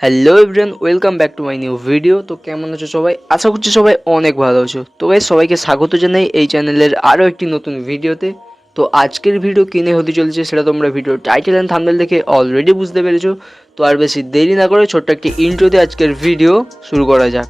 Hello everyone welcome back to my new video তো কেমন আছো সবাই? আশা করছি সবাই অনেক ভালো আছো। তো ভাই সবাইকে স্বাগত জানাই এই চ্যানেলের আরও একটি নতুন ভিডিওতে। তো আজকের ভিডিও কিনে হতে চলেছে সেটা তোমরা ভিডিও টাইটেল অ্যান্ড থাম্বনেল দেখে অলরেডি বুঝতে পেরেছ। তো আর বেশি দেরি না করে ছোট্ট একটি ইন্ট্রোতে আজকের ভিডিও শুরু করা যাক।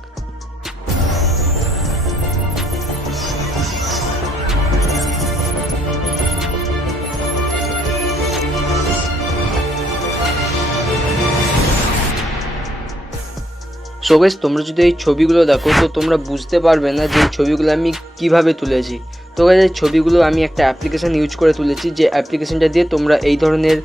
সো গাইস তোমরা যদি এই ছবিগুলো দেখো, তো তোমরা বুঝতে পারবে না যে এই ছবিগুলো আমি কীভাবে তুলেছি। তো গাইস এই ছবিগুলো আমি একটা অ্যাপ্লিকেশন ইউজ করে তুলেছি, যে অ্যাপ্লিকেশনটা দিয়ে তোমরা এই ধরনের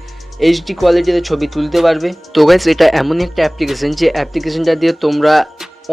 এইচডি কোয়ালিটিতে ছবি তুলতে পারবে। তো গাইস এটা এমনই একটা অ্যাপ্লিকেশন যে অ্যাপ্লিকেশনটা দিয়ে তোমরা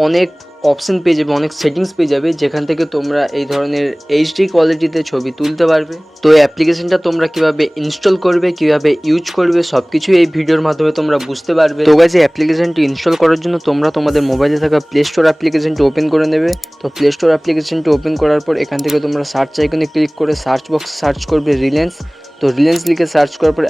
অনেক অপশন পেয়ে যাবে, অনেক সেটিংস পেয়ে যাবে, যেখান থেকে তোমরা এই ধরনের এইচডি কোয়ালিটিতে ছবি তুলতে পারবে। তো এই অ্যাপ্লিকেশনটা তোমরা কীভাবে ইনস্টল করবে, কীভাবে ইউজ করবে সব কিছুই এই ভিডিওর মাধ্যমে তোমরা বুঝতে পারবে। তো গাইজ এই অ্যাপ্লিকেশনটি ইনস্টল করার জন্য তোমরা তোমাদের মোবাইলে থাকা প্লে স্টোর অ্যাপ্লিকেশনটি ওপেন করে নেবে। তো প্লে স্টোর অ্যাপ্লিকেশনটি ওপেন করার পর এখান থেকে তোমরা সার্চ আইকনে ক্লিক করে সার্চ বক্সে সার্চ করবে রিলায়েন্স তো রিলায়েন্স লিখে সার্চ করার পর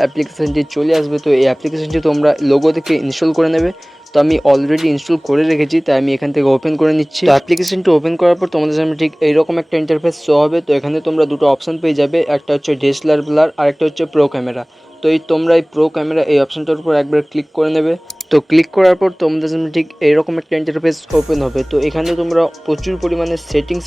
অ্যাপ্লিকেশনটি চলে আসবে। তো এই অ্যাপ্লিকেশনটি তোমরা লোগো থেকে ইনস্টল করে নেবে। তো আমি অলরেডি ইনস্টল করে রেখেছি, তাই আমি এখান থেকে ওপেন করে নিচ্ছি। তো অ্যাপ্লিকেশনটি ওপেন করার পর তোমাদের সামনে ঠিক এইরকম একটা ইন্টারফেস শো হবে, তো এখানে তোমরা দুটো অপশান পেয়ে যাবে, একটা হচ্ছে ডিএসএলআর ব্লার আর একটা হচ্ছে প্রো ক্যামেরা তো এই তোমরা এই প্রো ক্যামেরা এই অপশানটার উপর একবার ক্লিক করে নেবে। তো ক্লিক করার পর তোমাদের সামনে ঠিক এইরকম একটা ইন্টারফেস ওপেন হবে। তো এখানে তোমরা প্রচুর পরিমাণে সেটিংস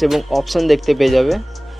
এবং অপশান দেখতে পেয়ে যাবে।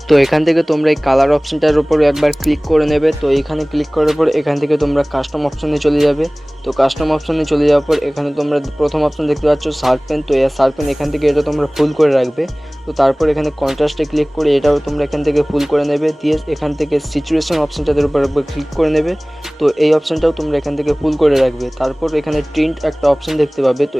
তো এখান থেকে তোমরা এই কালার অপশনটার উপর একবার ক্লিক করে নেবে। তো এখানে ক্লিক করার পর এখান থেকে তোমরা কাস্টম অপশনে চলে যাবে। তো কাস্টম অপশনে চলে যাওয়ার পর এখানে তোমরা প্রথম অপশন দেখতে পাচ্ছ শার্পেন তো এই শার্পেন এখান থেকে এটা তোমরা ফুল করে রাখবে। তো তারপর এখানে কন্ট্রাস্টে ক্লিক করে এটাও তোমরা এখান থেকে ফুল করে নেবে। দিয়ে এখান থেকে সিচুয়েশন অপশনটাদের উপর একবার ক্লিক করে নেবে। তো এই অপশনটাও তোমরা এখান থেকে ফুল করে রাখবে। তারপর এখানে প্রিন্ট একটা অপশন দেখতে পাবে। তো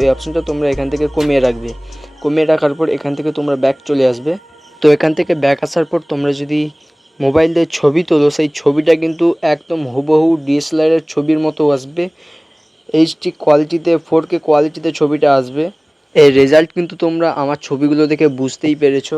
এই অপশনটা তোমরা এখান থেকে কমিয়ে রাখবে। কমিয়ে রাখার পর এখান থেকে তোমরা ব্যাক চলে আসবে। তো এখান থেকে ব্যাক আসার পর তোমরা যদি মোবাইল দিয়ে ছবি তোলো, সেই ছবিটা কিন্তু একদম হুবহু ডিএসএলআরের ছবির মতো আসবে। এইচডি কোয়ালিটিতে ফোর কে কোয়ালিটিতে ছবিটা আসবে। এই রেজাল্ট কিন্তু তোমরা আমার ছবিগুলো দেখে বুঝতেই পেরেছ।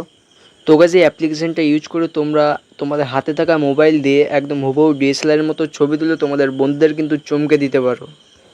তো এই অ্যাপ্লিকেশনটা ইউজ করে তোমরা তোমাদের হাতে থাকা মোবাইল দিয়ে একদম হুবহু ডিএসএলআরের মতো ছবি তুলে তোমাদের বন্ধুদের কিন্তু চমকে দিতে পারো।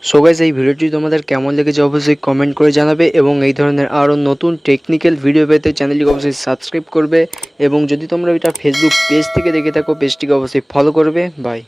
সো গাইজ এই ভিডিওটি তোমাদের কেমন লেগেছে অবশ্যই কমেন্ট করে জানাবে এবং এই ধরনের আরও নতুন টেকনিক্যাল ভিডিও পেতে চ্যানেলটিকে অবশ্যই সাবস্ক্রাইব করবে এবং যদি তোমরা এটা ফেসবুক পেজ থেকে দেখে থাকো পেজটিকে অবশ্যই ফলো করবে। বাই